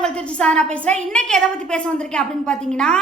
உங்கள் திருச்சி சாதனா பேசுகிறேன் இன்றைக்கி எதை பற்றி பேச வந்திருக்கேன் அப்படின்னு பார்த்தீங்கன்னா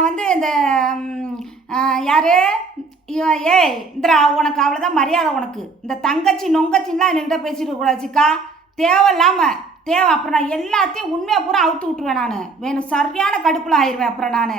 வந்து இந்த யார்? ஏ ஏய் இந்திரா உனக்கு அவ்வளோதான் மரியாதை உனக்கு. இந்த தங்கச்சி நொங்கச்சின்லாம் என்கிட்ட பேசிட்டு கூடாதுக்கா தேவையில்லாமல் தேவை அப்புறம் நான் எல்லாத்தையும் உண்மையை பூரா அவுத்து விட்டுருவேன் நான். வேணும் சரியான கடுப்பில் ஆயிடுவேன் அப்புறம் நான்.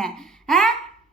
ஆ?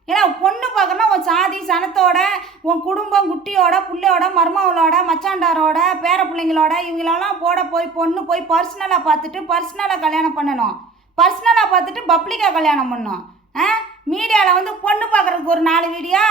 ஏன்னா பொண்ணு பார்க்கணும்னா உன் சாதி சனத்தோட உன் குடும்பம் குட்டியோட பிள்ளையோட மருமகளோட மச்சாண்டாரோட பேர பிள்ளைங்களோட இவங்களெல்லாம் போட போய் பொண்ணு போய் பர்சனலாக பார்த்துட்டு பர்சனலாக கல்யாணம் பண்ணணும். பர்சனலாக பார்த்துட்டு பப்ளிக்காக கல்யாணம் பண்ணணும். ஆ? மீடியாவில் வந்து பொண்ணு பார்க்குறதுக்கு ஒரு நாலு வீடியோ.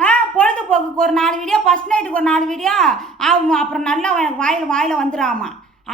ஆ? பொழுதுபோக்குக்கு ஒரு நாலு வீடியோ. ஃபஸ்ட் நைட்டுக்கு ஒரு நாலு வீடியோ. அவன் அப்புறம் நல்லா வாயில் வாயில் வந்துடாமா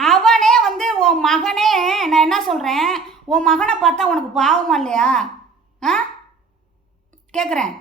அவனே வந்து உன் மகனே நான் என்ன சொல்கிறேன் உன் மகனை பார்த்தா உனக்கு பாவமா இல்லையா? கேட்குறேன்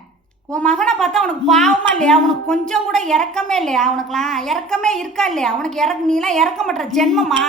உன் மகனை பார்த்தா அவனுக்கு பாவமா இல்லையா? உனக்கு கொஞ்சம் கூட இறக்கமே இல்லையா? அவனுக்குலாம் இறக்கமே இருக்கா இல்லையா? உனக்கு இறக்க நீலாம் இறக்க மாட்டுற ஜென்மமா?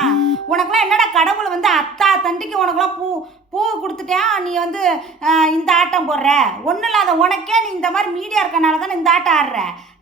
உனக்குலாம் என்னடா கடவுள் வந்து அத்தா தண்டிக்கு உனக்குலாம் பூ பூ கொடுத்துட்டேன். நீ வந்து இந்த ஆட்டம் போடுற. ஒன்றும் இல்லாத உனக்கே நீ இந்த மாதிரி மீடியா இருக்கனால தானே இந்த ஆட்டம் ஆடுற.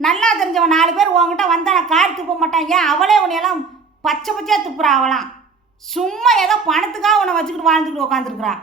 நல்லா தெரிஞ்சவன் நாலு பேர் உன்கிட்ட வந்தா நான் கார் துப்ப மாட்டான். ஏன் அவளே உன்னையெல்லாம் பச்சை பச்சையாக துப்புறா அவளாம்? சும்மா ஏதோ பணத்துக்காக உன்னை வச்சுக்கிட்டு வாழ்ந்துக்கிட்டு உட்காந்துருக்குறா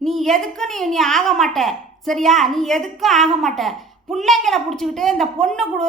நீ எதுக்கு நீ நீ ஆக மாட்ட? சரியா? நீ எதுக்கும் ஆக மாட்ட. பிள்ளைங்களை பிடிச்சிக்கிட்டு இந்த பொண்ணு கொடு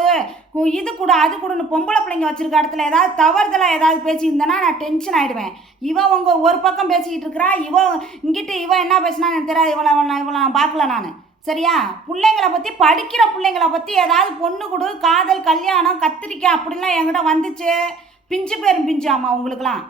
இது கொடு அது கொடுன்னு பொம்பளை பிள்ளைங்க வச்சுருக்க இடத்துல ஏதாவது தவறுதலாக ஏதாவது பேசியிருந்தேன்னா நான் டென்ஷன் ஆகிடுவேன் இவன் உங்கள் ஒரு பக்கம் பேசிக்கிட்டு இருக்கிறா இவன் இங்கிட்டு இவன் என்ன பேசினா எனக்கு தெரியாது இவ்வளோ நான் இவ்வளோ நான் பார்க்கல நான். சரியா? பிள்ளைங்களை பற்றி படிக்கிற பிள்ளைங்களை பற்றி ஏதாவது பொண்ணு கொடு காதல் கல்யாணம் கத்திரிக்காய் அப்படிலாம் என்கிட்ட வந்துச்சு. பிஞ்சு பேரும் பிஞ்சாமா உங்களுக்குலாம்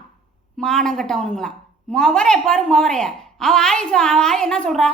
மானம் கட்டவனுங்களாம். மொவரே பாரு மொவரைய. அவள் ஆய் அவள் அவ ஆய் என்ன சொல்கிறா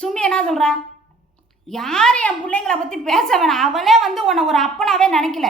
சுமி என்ன சொல்கிறா யார் என் பிள்ளைங்களை பற்றி பேச வேணாம். அவளே வந்து உன்னை ஒரு அப்பனாவே நினைக்கல.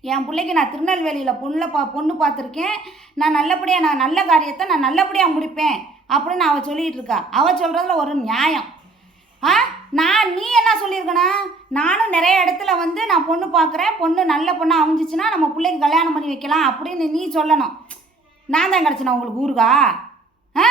என் பிள்ளைக்கு நான் திருநெல்வேலியில் பொண்ணில் பா பொண்ணு பார்த்துருக்கேன். நான் நல்லபடியாக நான் நல்ல காரியத்தை நான் நல்லபடியாக முடிப்பேன் அப்படின்னு அவள் சொல்லிகிட்டு இருக்கா. அவள் சொல்கிறதுல ஒரு நியாயம். ஆ? நான் நீ என்ன சொல்லியிருக்கனா? நானும் நிறைய இடத்துல வந்து நான் பொண்ணு பார்க்குறேன். பொண்ணு நல்ல பொண்ணு அமைஞ்சிச்சுன்னா நம்ம பிள்ளைக்கு கல்யாணம் பண்ணி வைக்கலாம் அப்படின்னு நீ சொல்லணும். நான் தான் கிடச்சினா உங்களுக்கு ஊருகா? ஆ?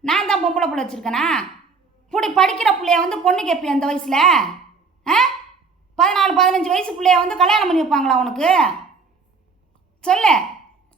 நான் தான் பொம்பளை பிள்ளை வச்சுருக்கேனா? இப்படி படிக்கிற பிள்ளைய வந்து பொண்ணு கேட்பியா அந்த வயசில்? ஆ? பதினாலு பதினஞ்சு வயசு பிள்ளைய வந்து கல்யாணம் பண்ணி வைப்பாங்களா உனக்கு? சொல்லு.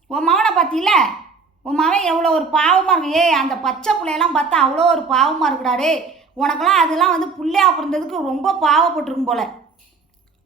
உன் மகனை பார்த்தில? உன் மகன் எவ்வளோ ஒரு பாவமாக இருக்கு. ஏய் அந்த பச்சை பிள்ளையெல்லாம் பார்த்தா அவ்வளோ ஒரு பாவமாக இருக்குடா உனக்கெல்லாம் அதெல்லாம் வந்து பிள்ளையா பிறந்ததுக்கு ரொம்ப பாவப்பட்டிருக்கும் போல.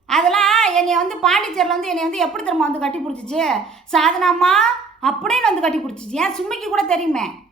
அதெல்லாம் என்னை வந்து பாண்டிச்சேரியில் வந்து என்னை வந்து எப்படி திரும்ப வந்து கட்டி பிடிச்சிச்சு சாதனாம்மா அப்படின்னு வந்து கட்டி பிடிச்சிச்சு ஏன் சும்மிக்கு கூட தெரியுமே?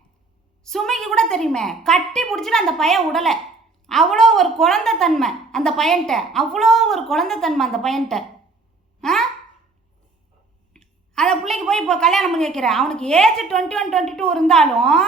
சுமைக்கு கூட தெரியுமே. கட்டி பிடிச்சிட்டு அந்த பையன் விடலை அவ்வளோ ஒரு குழந்தைத்தன்மை அந்த பையன்கிட்ட. அவ்வளோ ஒரு குழந்தைத்தன்மை அந்த பையன்கிட்ட. ஆ? அந்த பிள்ளைக்கு போய் இப்போ கல்யாணம் பண்ணி வைக்கிறேன். அவனுக்கு age twenty one twenty two இருந்தாலும்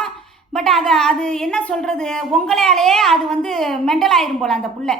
பட் அதை அது என்ன சொல்கிறது உங்களையாலே அது வந்து மெண்டல் ஆயிரும் போல் அந்த பிள்ளை.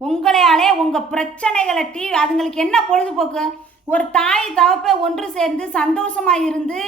உங்களையாலே உங்கள் பிரச்சனைகளை டிவி அதுங்களுக்கு என்ன பொழுதுபோக்கு? ஒரு தாய் தகப்பை ஒன்று சேர்ந்து சந்தோஷமாக இருந்து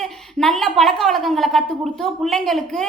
நல்ல பழக்க வழக்கங்களை கற்றுக் கொடுத்து பிள்ளைங்களுக்கு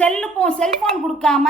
செல்லுப்போ செல்ஃபோன் கொடுக்காம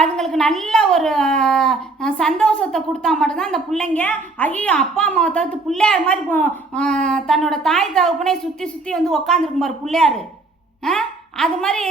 அதுங்களுக்கு நல்ல ஒரு சந்தோஷத்தை கொடுத்தா மட்டும்தான் அந்த பிள்ளைங்க ஐயோ அப்பா அம்மாவை தவிர்த்து பிள்ளையார் மாதிரி தன்னோட தாய் தகப்பனே சுற்றி சுற்றி வந்து உக்காந்துருக்கும் பாரு பிள்ளையார். அது மாதிரி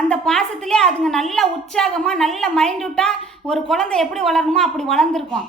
அந்த பாசத்துலேயே அதுங்க நல்ல உற்சாகமாக நல்ல மைண்ட் விட்டால் ஒரு குழந்தை எப்படி வளரணுமோ அப்படி வளர்ந்துருக்கும்.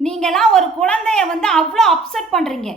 நீங்களாம் ஒரு குழந்தைய வந்து பண்ணுறீங்க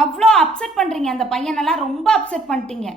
அவ்வளோ அப்செட் பண்ணுறீங்க அந்த பையனெல்லாம் ரொம்ப அப்செட் பண்ணிட்டீங்க.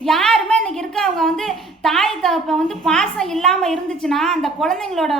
யாருமே இன்னைக்கு இருக்கவங்க வந்து தாய் தகப்பன் வந்து பாசம் இல்லாமல் இருந்துச்சுன்னா அந்த குழந்தைங்களோட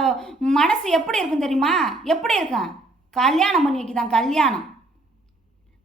மனசு எப்படி இருக்கும் தெரியுமா? எப்படி இருக்கும்? கல்யாணம் பண்ணி வைக்கிதான் கல்யாணம்.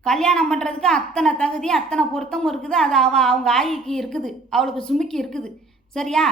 கல்யாணம் பண்ணுறதுக்கு அத்தனை தகுதி அத்தனை பொருத்தமும் இருக்குது. அது அவ அவங்க ஆயிக்கு இருக்குது. அவளுக்கு சுமிக்கு இருக்குது. சரியா?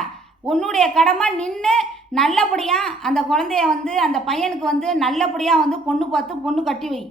உன்னுடைய கடமை நின்று நல்லபடியாக அந்த குழந்தைய வந்து அந்த பையனுக்கு வந்து நல்லபடியாக வந்து பொண்ணு பார்த்து பொண்ணு கட்டி வை.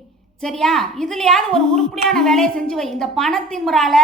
சரியா? இதுலையாவது ஒரு உருப்படியான வேலையை செஞ்சு வை. இந்த பணத்திமுறால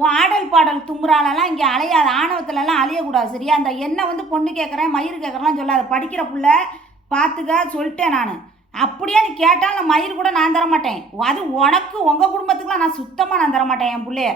உன் ஆடல் பாடல் தும்புறாலெல்லாம் இங்கே அலையாத ஆணவத்துலலாம் அலையக்கூடாது சரியா? அந்த என்ன வந்து பொண்ணு கேட்குறேன் மயிர் கேட்குறேன்லாம் சொல்லாத. படிக்கிற புள்ள பார்த்துக்க சொல்லிட்டேன் நான். அப்படியே நீ கேட்டால் நான் மயிர் கூட நான் தர மாட்டேன் அது உனக்கு உங்கள் குடும்பத்துக்குலாம் நான் சுத்தமாக நான் தரமாட்டேன் என் பிள்ளைய.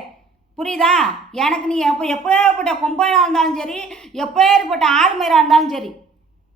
புரியுதா? எனக்கு நீ எப்போ எப்பேற்பட்ட கொம்பனாக இருந்தாலும் சரி எப்பேற்பட்ட ஆடு இருந்தாலும் சரி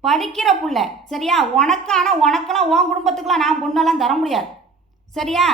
படிக்கிற புள்ள சரியா? உனக்கு ஆனால் உனக்கெல்லாம் உன் குடும்பத்துக்குலாம் நான் பொண்ணெல்லாம் தர முடியாது. சரியா?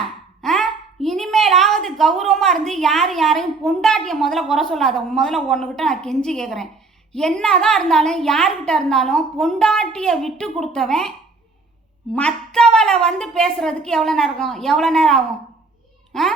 ஆ? இனிமேலாவது கௌரவமாக இருந்து யார் யாரையும் பொண்டாட்டியை முதல்ல குறை சொல்லாத. முதல்ல ஒன்றுக்கிட்ட நான் கெஞ்சி கேட்குறேன் என்னதான் இருந்தாலும் யாருக்கிட்ட இருந்தாலும் பொண்டாட்டியை விட்டு கொடுத்தவன் மற்றவளை வந்து பேசுகிறதுக்கு எவ்வளோ நேரம் எவ்வளோ நேரம் ஆகும்? ஆ?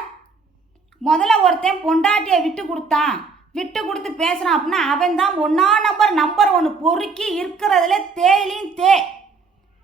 முதல்ல ஒருத்தன் பொண்டாட்டியை விட்டு கொடுத்தான். விட்டு கொடுத்து பேசுகிறான் அப்படின்னா அவன் தான் ஒன்றா நம்பர் நம்பர் ஒன்று பொறுக்கி இருக்கிறதுல தேயிலையும் தே.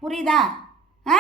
புரியுதா? ஆ?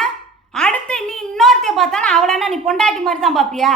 அடுத்து நீ இன்னொருத்தைய பார்த்தாலும் அவளை என்ன நீ பொண்டாட்டி மாதிரி தான் பார்ப்பியா?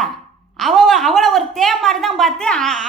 அவ அவளை ஒரு தே மாதிரி தான் பார்த்து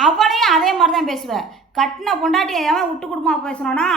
அவளையும் அதே மாதிரி தான் பேசுவேன் கட்டின பொண்டாட்டியை எவன் விட்டு கொடுக்காம பேசுகிறான்னா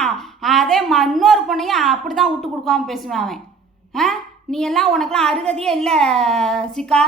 அதே ம இன்னொரு பொண்ணையும் அப்படி தான் விட்டு கொடுக்காம பேசுவேன் அவன். ஆ? நீ எல்லாம் உனக்கெல்லாம் அருகதையே இல்லை சிக்கா.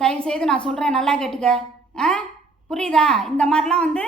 தயவு செய்து நான் சொல்கிறேன் நல்லா கேட்டுக்க. ஆ? புரியுதா? இந்த மாதிரிலாம் வந்து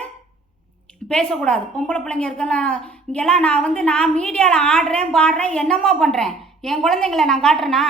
பேசக்கூடாது. பொம்பளை பிள்ளைங்க இருக்கலாம் இங்கெல்லாம் நான் வந்து நான் மீடியாவில் ஆடுறேன் பாடுறேன் என்னமோ பண்ணுறேன் என் குழந்தைங்கள நான் காட்டுறேனா?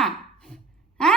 ஆ?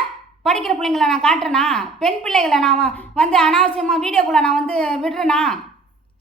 படிக்கிற பிள்ளைங்கள நான் காட்டுறேனா? பெண் பிள்ளைகளை நான் வந்து அனாவசியமாக வீடியோக்குள்ளே நான் வந்து விடுறேனா?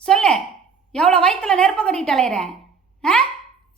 சொல்லு. எவ்வளோ வயிற்றுல நெருப்ப கட்டிக்கிட்டு அலையிறேன்? ஆ?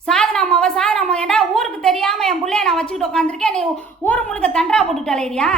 சாதனாமாவா சாதனாமா ஏன்னா ஊருக்கு தெரியாமல் என் பிள்ளைய நான் வச்சுக்கிட்டு உட்காந்துருக்கேன்? நீ ஊர் முழுக்க தண்டரா போட்டுட்டு அலையிறியா?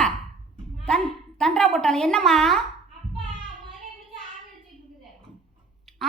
தன் தண்டரா போட்டாலே என்னம்மா?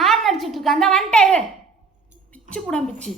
ஆறு நடிச்சிட்டு இருக்க. அந்த வந்துட்டே பிச்சு கூட பிச்சு.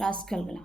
ராஸ்கல்களா?